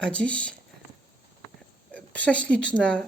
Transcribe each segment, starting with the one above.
A dziś prześliczna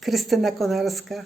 Krystyna Konarska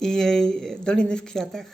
i jej Doliny w kwiatach.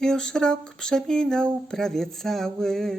Już rok przeminął prawie cały,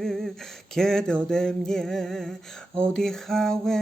kiedy ode mnie odjechałeś.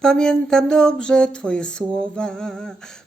Pamiętam dobrze Twoje słowa,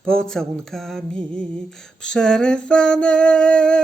pocałunkami przerywane.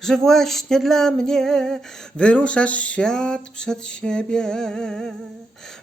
Że właśnie dla mnie wyruszasz świat przed siebie,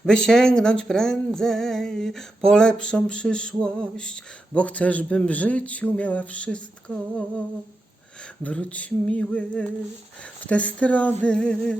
by sięgnąć prędzej po lepszą przyszłość, bo chcesz, bym w życiu miała wszystko. Wróć miły w te strony,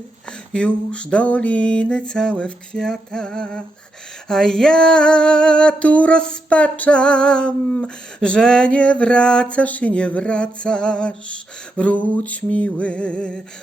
już doliny całe w kwiatach, a ja tu rozpaczam, że nie wracasz i nie wracasz. Wróć miły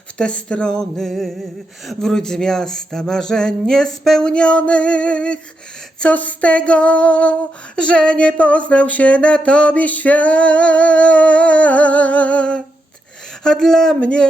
w te strony, wróć z miasta marzeń niespełnionych. Co z tego, że nie poznał się na tobie świat? A dla mnie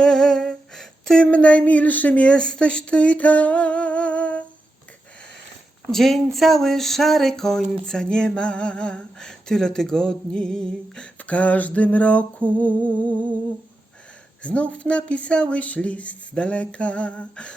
tym najmilszym jesteś ty i tak. Dzień cały szary końca nie ma, tyle tygodni w każdym roku. Znów napisałeś list z daleka,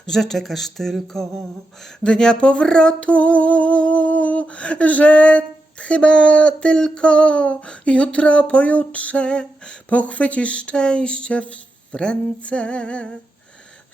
że czekasz tylko dnia powrotu, że chyba tylko jutro, pojutrze pochwycisz szczęście w ręce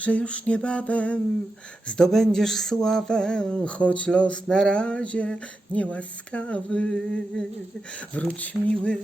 że już niebawem zdobędziesz sławę, choć los na razie niełaskawy. Wróć miły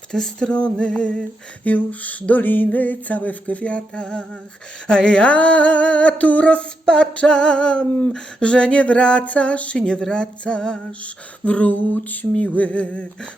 w te strony, już doliny całe w kwiatach, a ja tu rozpaczam, że nie wracasz i nie wracasz. Wróć miły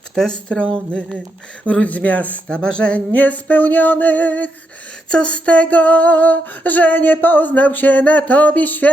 w te strony, wróć z miasta marzeń niespełnionych. Co z tego, że nie poznał się na tobie świat?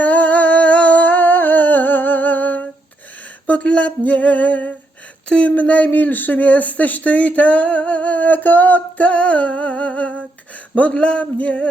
Bo dla mnie tym najmilszym jesteś ty i tak, o tak. Bo dla mnie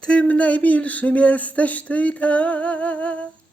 tym najmilszym jesteś ty i tak.